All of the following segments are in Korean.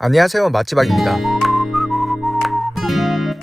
안녕하세요 맛지박입니다.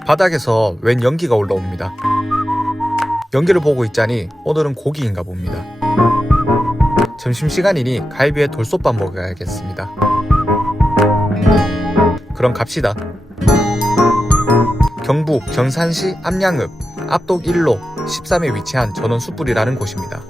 바닥에서 웬 연기가 올라옵니다. 연기를 보고 있자니 오늘은 고기인가 봅니다. 점심시간이니 갈비에 돌솥밥 먹어야겠습니다. 그럼 갑시다. 경북 경산시 암양읍 압독 1로 13에 위치한 전원 숯불이라는 곳입니다.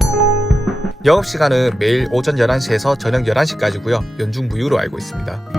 영업시간은 매일 오전 11시에서 저녁 11시까지고요. 연중 무휴로 알고 있습니다.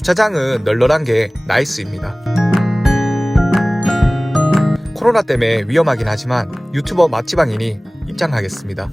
주차장은 널널한 게 나이스입니다. 코로나 때문에 위험하긴 하지만 유튜버 맛지방이니 입장하겠습니다.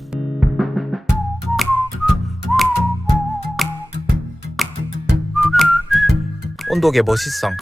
온도계 멋있성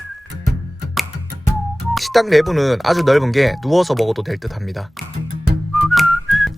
식당 내부는 아주 넓은 게 누워서 먹어도 될 듯 합니다.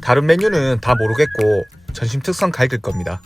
다른 메뉴는 다 모르겠고 전심 특성 갈길 겁니다.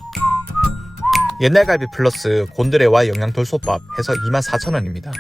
옛날 갈비 플러스 곤드레와 영양돌 솥밥 해서 24,000원입니다.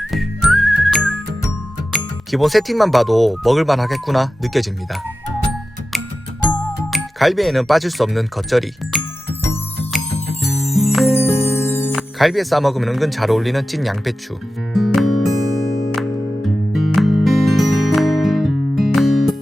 기본 세팅만 봐도 먹을만 하겠구나 느껴집니다. 갈비에는 빠질 수 없는 겉절이. 갈비에 싸먹으면 은근 잘 어울리는 찐 양배추.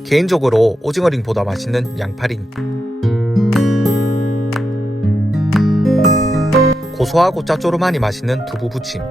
개인적으로 오징어링보다 맛있는 양파링. 고소하고 짭조름하니 맛있는 두부 부침.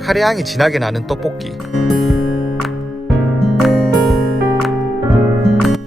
카레 향이 진하게 나는 떡볶이.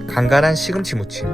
간간한 시금치 무침.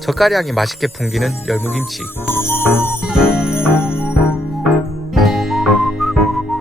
젓갈향이 맛있게 풍기는 열무김치.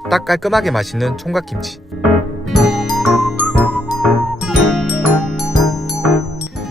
딱 깔끔하게 맛있는 총각김치.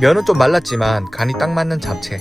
면은 좀 말랐지만 간이 딱 맞는 잡채.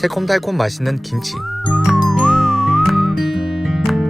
새콤달콤 맛있는 김치.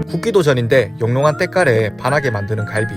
굽기도 전인데 영롱한 때깔에 반하게 만드는 갈비.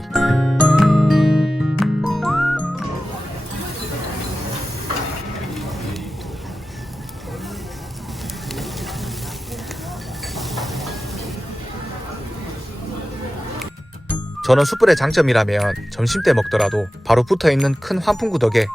저는 숯불의 장점이라면 점심때 먹더라도 바로 붙어 있는 큰 환풍구 덕에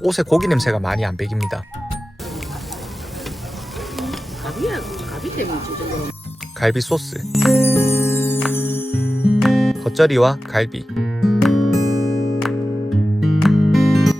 옷에 고기 냄새가 많이 안 배깁니다. 저절로. 갈비 소스, 겉절이와 갈비,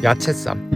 야채쌈,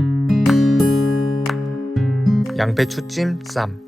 양배추찜 쌈.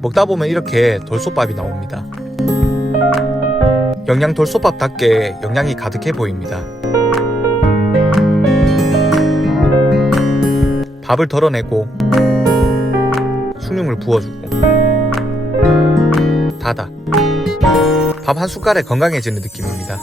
먹다 보면 이렇게 돌솥밥이 나옵니다. 영양 돌 솥밥답게 영양이 가득해 보입니다. 밥을 덜어내고 숭늉을 부어주고 닫아 밥 한 숟갈에 건강해지는 느낌입니다.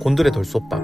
곤드레 돌솥밥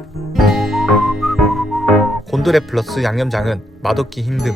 곤드레 플러스 양념장은 맛없기 힘듦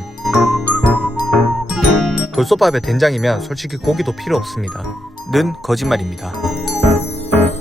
돌솥밥에 된장이면 솔직히 고기도 필요 없습니다. 는 거짓말입니다.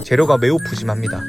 재료가 매우 푸짐합니다.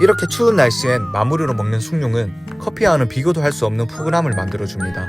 이렇게 추운 날씨엔 마무리로 먹는 숭늉은 커피와는 비교도 할 수 없는 푸근함을 만들어줍니다.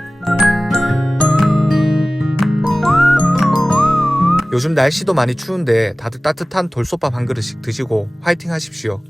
요즘 날씨도 많이 추운데 다들 따뜻한 돌솥밥 한 그릇씩 드시고 화이팅 하십시오.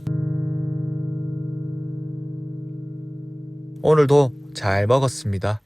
오늘도 잘 먹었습니다.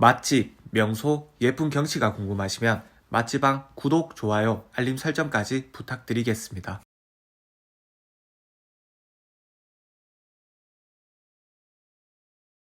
맛집, 명소, 예쁜 경치가 궁금하시면 맛지방 구독, 좋아요, 알림 설정까지 부탁드리겠습니다.